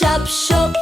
şap şop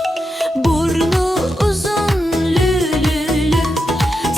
Burnu uzun lü lü lü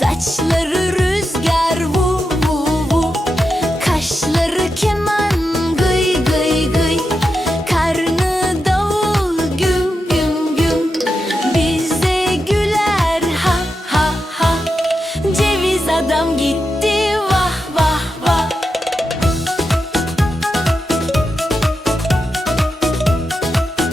Saçları rüzgar vu vu vu Kaşları keman gıy gıy gıy Karnı davul güm güm güm Bize güler ha ha ha Ceviz adam gitti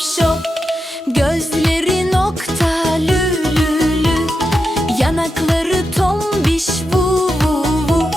şop Gözleri nokta lü lü lü. Yanakları tombiş vu vu vu.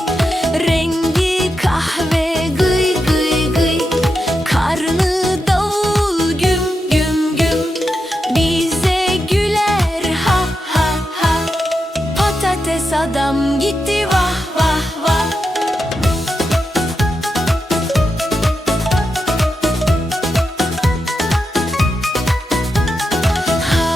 Rengi kahve gıy gıy gıy. Karnı davul güm güm güm. Bize güler ha ha ha. Patates adam gitti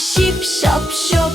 şip şap şop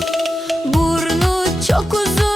Burnu çok uzun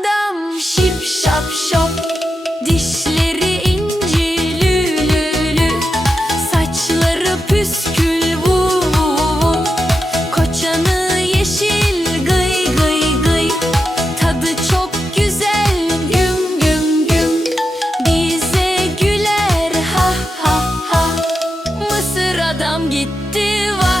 adam gitti vah